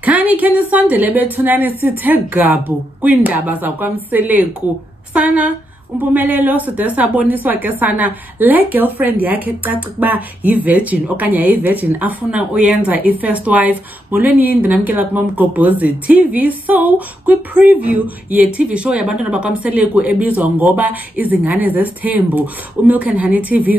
Khani khe nisondele bethunani sithe gqabhu kwiindaba zakwaMseleku sana umpumelelo side saboniswa ke sana le girlfriend yakhe caca ukuba yivirgin okanye yayivirgin afuna uyenza i-first wife molweni yini ndinamkela kumamgobhozi tv so kwipreview ye-tv show yabantwana bakwamseleku ebizwa ngoba izingane zesithembu umilk and honey tv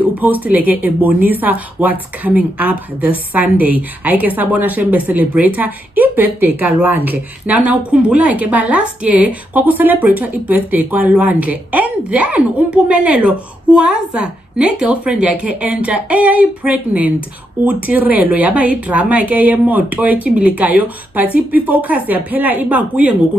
upostile ke ebonisa what's coming up this sunday hayi ke sabona shem becelebrata ibirthday kalwandle now na ukhumbula ke ba last year kwakucelebrata ibirthday kwalwandle and then umpumelelo waza negirlfriend yakhe entsha eyayipregnant utirelo yaba yidrama ke yemoto etyibilikayo but ifocus yaphela iba kuye ngoku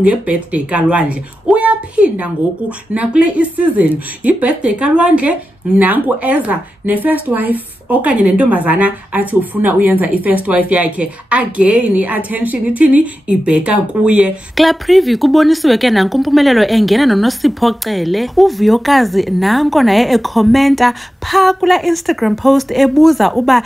ngebirthday kalwandle uyaphinda ngoku nakule isizon yibirthday kalwandle nanku eza ne-first wife okanye nentombazana athi ufuna uyenza i-first wife yakhe again i-attention ithini ibheka kuye kula preview kubonisiwe ke nanku impumelelo engena nonosipho cele uvuyokazi nanko naye ekhomenta phaa kula instagram post ebuza uba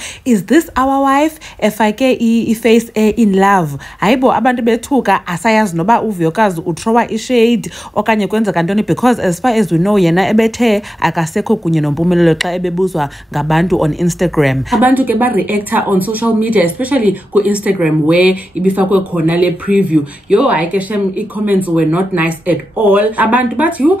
is this our wife efake iface e in love hayi bo abantu bethuka asayazi noba uvuyokazi utrowa ishade okanye kwenzeka ntoni because as far as we know yena ebethe akasekho kunye nompumelelo xa ebebuzwa ngabantu on instagram abantu ke bareacta on social media especially ku-instagram where ibifakwe khona le preview yho hayi ke shem ii-comments were not nice at all abantu bathi yho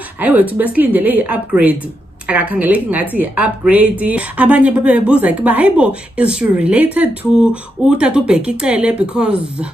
hayi wethu besilindele i-upgrade akakhangeleki ngathi yi-upgrade abanye babebebuza ke uba hayi bo is she related to utata ubheka icele because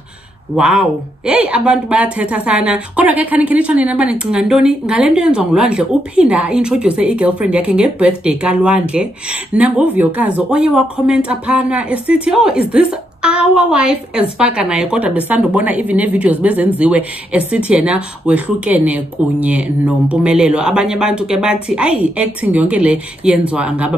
Wow. Hey abantu bayathetha sana. Kodwa ke khani khenitsho nina uba nicinga ntoni ngale nto yenziwa nguLwandle uphinda aintroduce i-girlfriend yakhe ngebirthday kaLwandle nangovuyokazi oye wakhomenta phana esithi oh is this our wife ezifaka naye kodwa besandubona even nevideos bezenziwe esithi yena wehlukene kunye nompumelelo abanye abantu ke bathi ayi i-acting yonke le yenziwa ngaba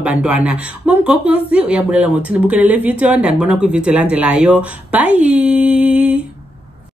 bantwana umamgogozi uyabulela ngothini bukele le video ndandibona kwividiyo elandelayo bhayi